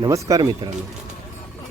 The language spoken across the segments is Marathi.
नमस्कार मित्रांनो.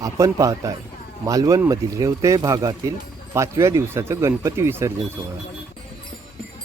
आपण पाहताय मालवणमधील रेवते भागातील पाचव्या दिवसाचं गणपती विसर्जन सोहळा.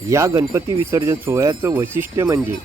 या गणपती विसर्जन सोहळ्याचं वैशिष्ट्य म्हणजे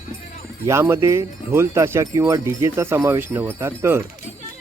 यामध्ये ढोल ताशा किंवा डीजेचा समावेश नव्हता तर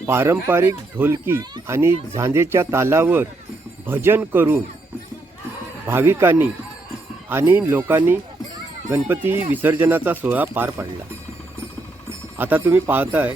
पारंपरिक ढोलकी आणि झांजेच्या तालावर भजन करून भाविकांनी आणि लोकांनी गणपती विसर्जनाचा सोहळा पार पाडला. आता तुम्ही पाहताय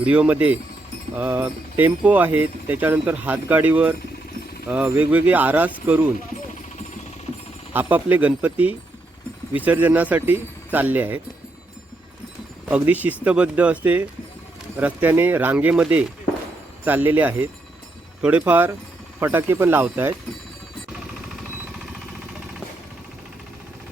व्हिडिओमध्ये टेम्पो आहेत त्याच्यानंतर हातगाडीवर वेगवेगळे आरास करून आपापले गणपती विसर्जनासाठी चालले आहेत. अगदी शिस्तबद्ध असे रस्त्याने रांगेमध्ये चाललेले आहेत. थोडेफार फटाके पण लावत आहेत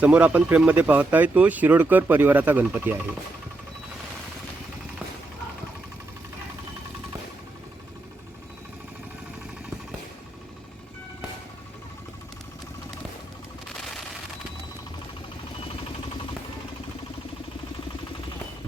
समोर आपण फ्रेममध्ये पाहताय तो शिरोडकर परिवाराचा गणपती आहे.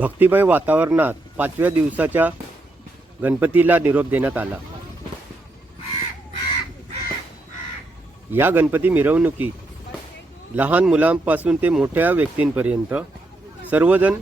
भक्तिमय वातावरणात पाचव्या दिवसाच्या गणपतीला निरोप देण्यात आला. या गणपती मिरवणुकीत लहान मुलांपासून ते मोठ्या व्यक्तींपर्यंत सर्वजण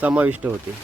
समाविष्ट होते.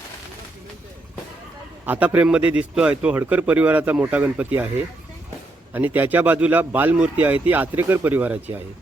आता फ्रेममध्ये आहे तो हडकर परिवाराचा मोठा गणपती आहे आणि त्याच्या बाजूला बालमूर्ती आहे ती आत्रेकर परिवाराची आहे.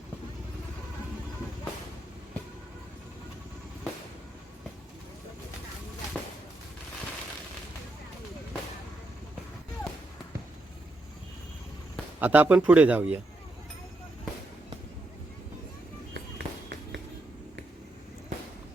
आता आपण पुढे जाऊया.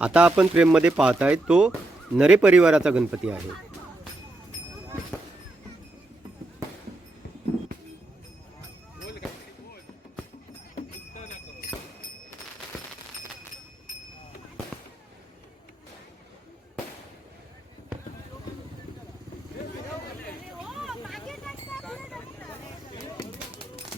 आता आपण फ्रेममध्ये पाहताय तो नरे परिवाराचा गणपती आहे.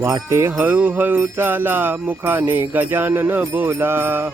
वाटे हळूहळू चाला मुखाने गजानन बोला.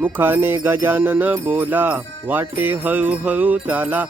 मुखाने गजानन बोला वाटे हळूहळू चाला.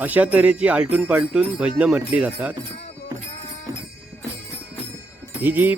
अशा तऱ्हेची आलटून पालटून भजनं म्हटली जातात. ही जी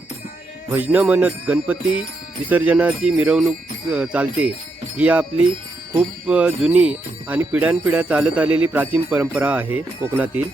भजनं म्हणत गणपती विसर्जनाची मिरवणूक चालते ही आपली खूप जुनी आणि पिढ्यानपिढ्या चालत आलेली प्राचीन परंपरा आहे कोकणातील.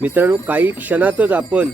मित्रांनो काही क्षणातच आपण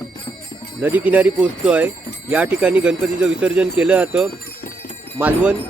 नदी किनारी पोचतो आहे. या ठिकाणी गणपतीचं विसर्जन केलं जातं. मालवण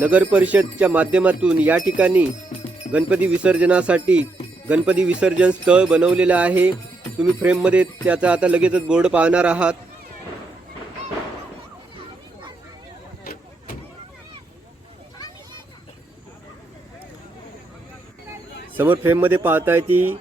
नगर परिषदच्या माध्यमातून या ठिकाणी गणपती विसर्जनासाठी गणपती विसर्जन स्थळ बनवलेलं आहे. तुम्ही फ्रेममध्ये त्याचा आता लगेचच बोर्ड पाहणार आहात. समोर फ्रेममध्ये पाहताय ती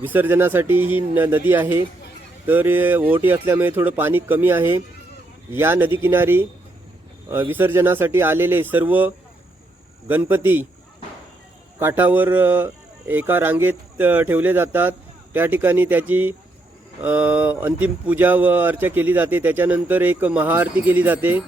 विसर्जनासाठी ही न नदी आहे. तर ओहोटी असल्यामुळे थोडं पाणी कमी आहे. या नदीकिनारी विसर्जनासाठी आलेले सर्व गणपती काठावर एका रांगेत ठेवले जातात. त्या ठिकाणी त्याची अंतिम पूजा व अर्चा केली जाते. त्याच्यानंतर एक महाआरती केली जाते.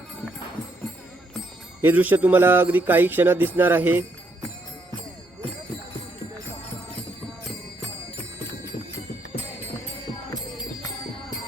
हे दृश्य तुम्हाला अगदी काही क्षणात दिसणार आहे.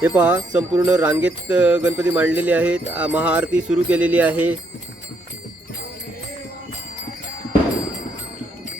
हे पहा संपूर्ण रांगेत गणपती मांडलेले आहेत. महाआरती सुरू केलेली आहे.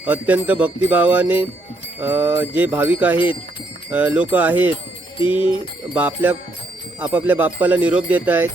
अत्यंत भक्तिभावाने जे भाविक आहेत लोक आहेत ती बा- आपल्या आपापल्या बाप्पाला निरोप देत आहेत.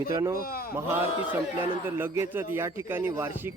मित्रांनो महाआरती संपल्यानंतर लगेचच या ठिकाणी वार्षिक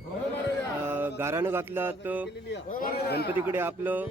गाराणं घातलं जातं. गणपतीकडे आपलं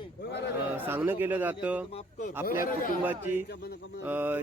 सांगणं केलं जातं. आपल्या कुटुंबाची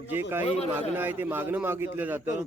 जे काही मागणं आहे ते मागणं मागितलं जातं.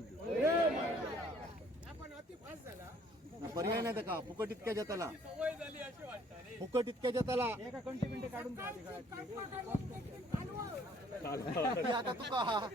पर्याय नाही का? फुकट इतक्या जताला. फुकट इतक्या जताला. आता तुका?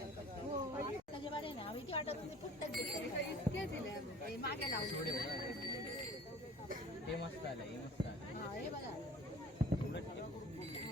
त्याच्या बारे ना भीती वाटत होती फुटत काढून घेतो हे मागे लावून ते मस्त आलं हे मस्त हे बघा हा,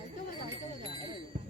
इथं बघा इथं बघा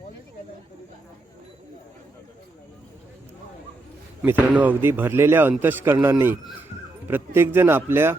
मित्रांनो अगदी भरलेल्या अंतस्करणाने प्रत्येकजण आपल्या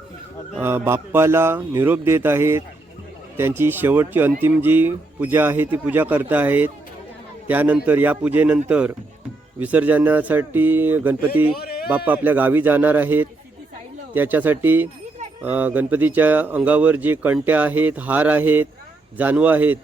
बाप्पाला निरोप देत आहेत. त्यांची शेवटची अंतिम जी पूजा आहे ती पूजा करत आहेत. त्यानंतर या पूजेनंतर विसर्जनासाठी गणपती बाप्पा आपल्या गावी जाणार आहेत. त्याच्यासाठी गणपतीच्या अंगावर जे कंट्या आहेत हार आहेत जानवं आहेत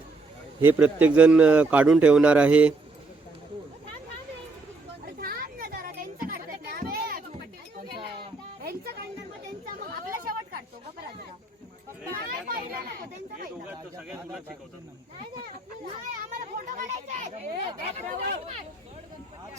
हे प्रत्येकजण काढून ठेवणार आहे.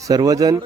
सर्वजण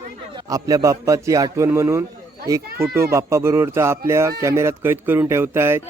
आपल्या बाप्पाची आठवण म्हणून एक फोटो बाप्पाबरोबरचा आपल्या कॅमेऱ्यात कैद करून ठेवतायत.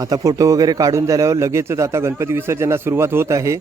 आता फोटो वगैरे काढून झाल्यावर लगेचच आता गणपती विसर्जना सुरुवात होत आहे.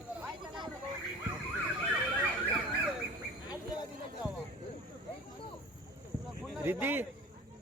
रिद्धी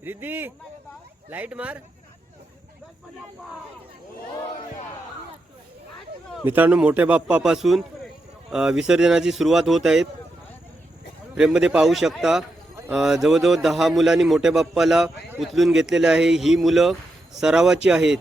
रिद्धी लाइट मार. मित्रांनो मोठ्या बाप्पापासून विसर्जनाची सुरुवात होत आहे. फ्रेममध्ये पाहू शकता जवळजवळ दहा मुलांनी मोठ्या बाप्पाला उचलून घेतलेलं आहे. ही मुलं सरावाची आहेत.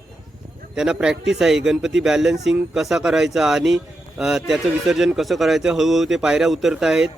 त्यांना प्रॅक्टिस आहे. गणपती बॅलन्सिंग कसा करायचा आणि त्याचं विसर्जन कसं करायचं हळूहळू ते पायऱ्या उतरत आहेत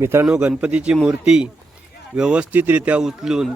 मित्रांनो गणपतीची मूर्ती व्यवस्थितरित्या उचलून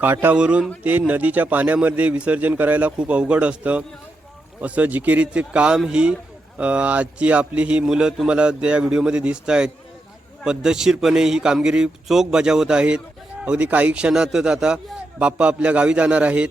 काठावरून ते नदीच्या पाण्यामध्ये विसर्जन करायला खूप अवघड असतं. असं जिकेरीचे काम ही आजची आपली ही मुलं तुम्हाला या व्हिडिओमध्ये दिसत आहेत. पद्धतशीरपणे ही कामगिरी चोख बजावत आहेत. अगदी काही क्षणातच आता बाप्पा आपल्या गावी जाणार आहेत.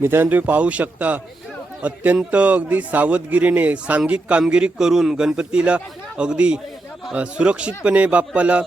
मित्रांनो तुम्ही पाहू शकता अत्यंत अगदी सावधगिरीने सांघिक कामगिरी करून गणपतीला अगदी सुरक्षितपणे बाप्पाला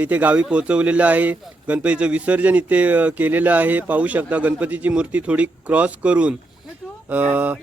इथे गावी पोहोचवलेलं आहे. गणपतीचं विसर्जन इथे केलेलं आहे. पाहू शकता गणपतीची मूर्ती थोडी क्रॉस करून त्याखालचा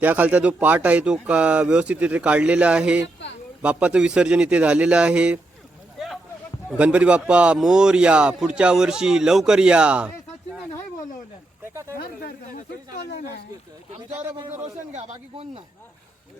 त्या खालचा जो पाट आहे तो का व्यवस्थित इथे काढलेला आहे. बाप्पाचं विसर्जन इथे झालेलं आहे. गणपती बाप्पा मोर या पुढच्या वर्षी लवकर या. आमच्यावर फक्त रोशन घ्या बाकी कोण ना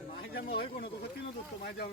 माझ्या मग कोण होतो सचिनच होतो माझ्या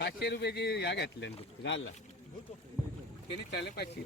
पाचशे. रुपयाची ह्या घेतल्या झाला त्यांनी चाले. पाचशे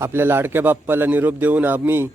आपल्या लाडक्या बाप्पाला निरोप देऊन आम्ही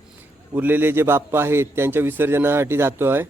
उरलेले जे बाप्पा आहेत त्यांच्या विसर्जनासाठी जातो आहे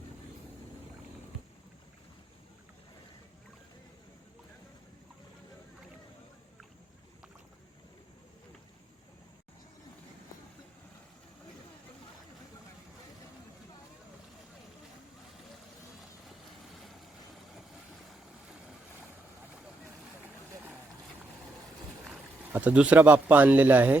आता दुसरा बाप्पा आणलेला आहे.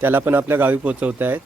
त्याला पण आपल्या गावी पोचवत आहेत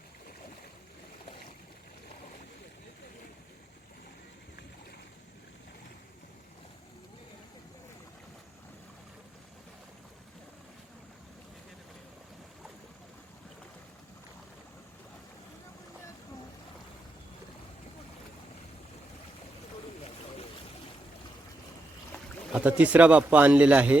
आता तिसरा बाप्पा आणलेला आहे.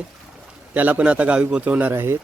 त्याला पण आता गावी पोचवणार आहेत.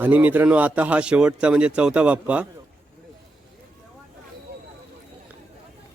आणि मित्रांनो आता हा शेवटचा म्हणजे चौथा बाप्पा.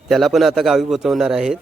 त्याला पण आता गावी पोचवणार आहेत.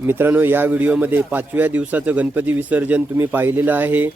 मित्रांनो या व्हिडिओमध्ये पाचव्या दिवसाचं गणपती विसर्जन तुम्ही पाहिलेलं आहे.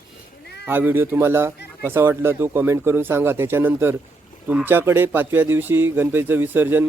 हा व्हिडिओ तुम्हाला कसा वाटला तो कमेंट करून सांगा. त्याच्यानंतर तुमच्याकडे पाचव्या दिवशी गणपतीचं विसर्जन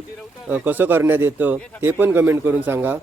कसं करण्यात येतं ते पण कमेंट करून सांगा.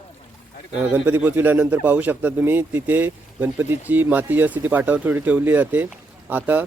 गणपती पोचविल्यानंतर पाहू शकता तुम्ही तिथे गणपतीची माती जी असते ती पाटावर थोडी ठेवली जाते. आता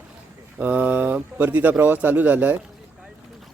परतीचा प्रवास चालू झाला आहे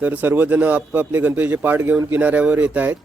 तर सर्वजण आपापले गणपतीचे पाठ घेऊन किनाऱ्यावर येत आहेत.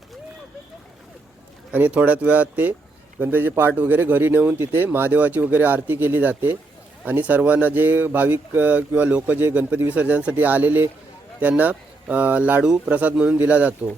आणि थोड्याच वेळात ते गणपतीचे पाठ वगैरे घरी नेऊन तिथे महादेवाची वगैरे आरती केली जाते. आणि सर्वांना जे भाविक किंवा लोक जे गणपती विसर्जनासाठी आलेले त्यांना लाडू प्रसाद म्हणून दिला जातो.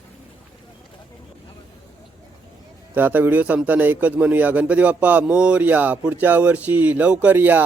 तर आता व्हिडिओ संपताना एकच म्हणूया. गणपती बाप्पा मोर या. पुढच्या वर्षी लवकर या.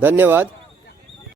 धन्यवाद.